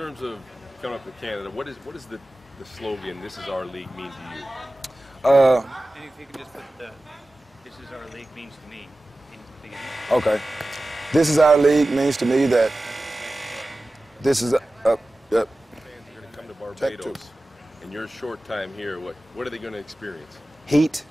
In terms of coming up to Canada, what is what is the, the slogan "This is our league" mean to you? Uh, And if you can just put the, this is our league means to me. in the beginning. okay. This is our league means to me that this is a, a, a Fans are going to come to Barbados in your short time here. What what are they going to experience? heat.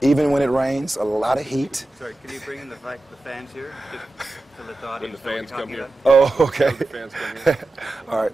Even when it rains, a lot of heat. Sorry, can you bring in the, the fans here? Just to let the When audience the fans come here, about. Oh, okay. When the fans come here. All right.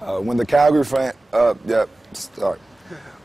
Uh, when the Calgary fan, uh, yeah, start.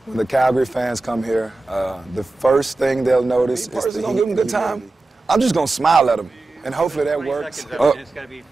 When the Calgary fans come here, uh, the first thing they'll notice is the gonna heat give them a good time. I'm just gonna smile at them, and hopefully that works. Oh. It's gotta be,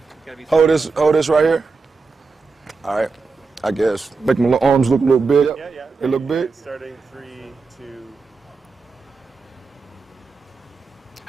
hold this, hold this right here. All right. I guess make my little arms look a little big. Yeah, yeah. They look big. Starting three, two.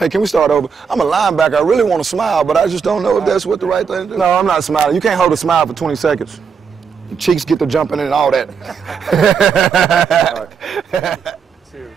Hey, can we start over? I'm a linebacker. I really want to smile, but I just don't know if that's what the right thing to do. No, I'm not smiling. You can't hold a smile for 20 seconds. Your cheeks get to jumping and all that. Two.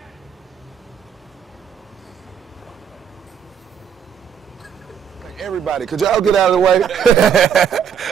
Everybody, could y'all get out of the way?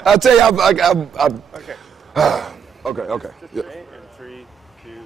I'll tell you, I, I, I, I, Okay. okay, okay. Just Yeah. three, two.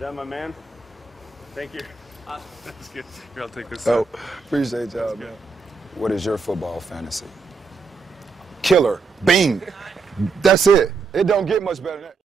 Done, my man? Thank you. Uh, that's good. Here, I'll take this. Oh, appreciate y'all, man. What is your football fantasy? Killer. Bing. That's it. It don't get much better than that.